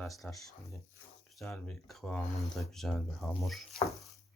arkadaşlar. Şimdi güzel bir kıvamında güzel bir hamur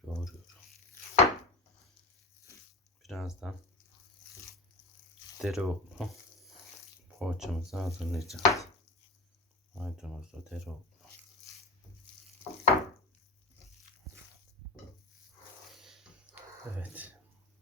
yoğuruyorum. Birazdan dereotlu poğaçamızı hazırlayacağız. Maydanozlu dereotlu. Evet.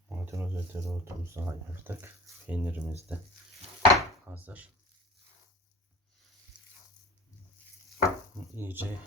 Maydanoz ve dereotumuzu ayırdık. Peynirimiz de hazır. İyice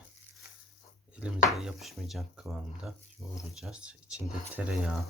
elimize yapışmayacak kıvamda yoğuracağız. İçinde tereyağı,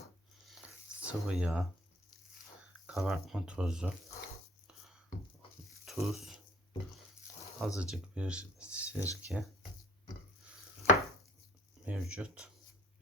sıvı yağ, kabartma tozu, tuz, azıcık bir sirke mevcut.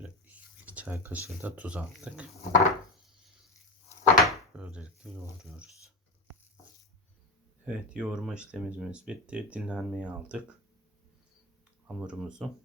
Bir iki çay kaşığı da tuz attık. Böylelikle yoğuruyoruz. Evet yoğurma işlemimiz bitti. Dinlenmeye aldık hamurumuzu.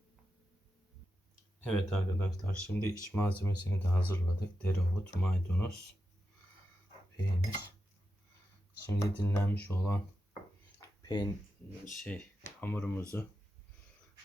Evet arkadaşlar şimdi iç malzemesini de hazırladık. Dereot, maydanoz, peynir. Şimdi dinlenmiş olan peyn şey hamurumuzu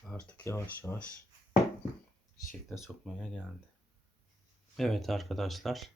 artık yavaş yavaş şekle sokmaya geldi. Evet arkadaşlar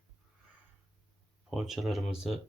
poğaçalarımızı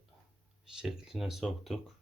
şekline soktuk.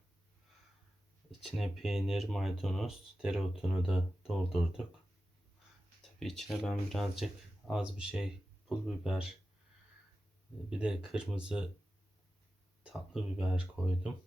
İçine peynir, maydanoz, dereotunu da doldurduk. Tabii içine ben birazcık az bir şey pul biber, bir de kırmızı tatlı biber koydum.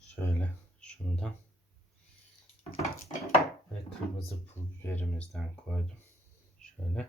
Şöyle şundan ve kırmızı pul biberimizden koydum. Şöyle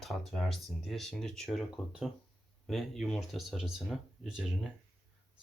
tat versin diye. Şimdi çörek otu ve yumurta sarısını üzerine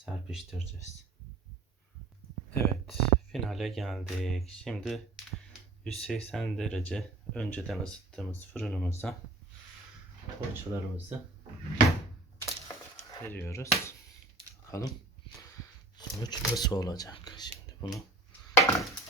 serpiştireceğiz. Evet, finale geldik. Şimdi 180 derece önceden ısıttığımız fırınımıza poğaçalarımızı veriyoruz. Bakalım sonuç nasıl olacak. Şimdi bunu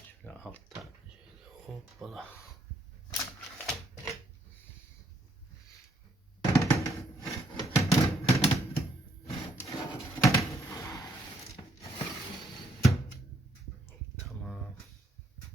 şöyle altta şöyle hoppala.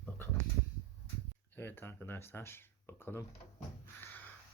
Bakalım. Evet arkadaşlar. Bakalım.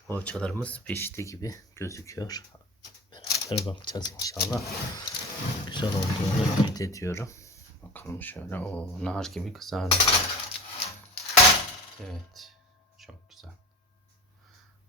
Poğaçalarımız pişti gibi gözüküyor. Beraber bakacağız inşallah. Güzel olduğunu ümit ediyorum. Bakalım şöyle. o nar gibi kızardı. Evet. Çok güzel.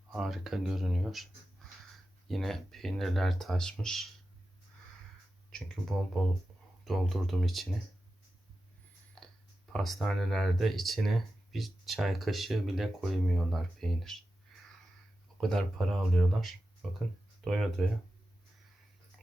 Harika görünüyor. Yine peynirler taşmış. Çünkü bol bol doldurdum içini. Pastanelerde içine bir çay kaşığı bile koymuyorlar peynir. O kadar para alıyorlar. Bakın doya doya.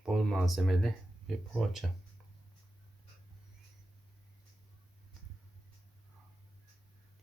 Bol malzemeli bir poğaça.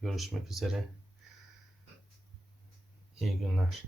Görüşmek üzere. İyi günler.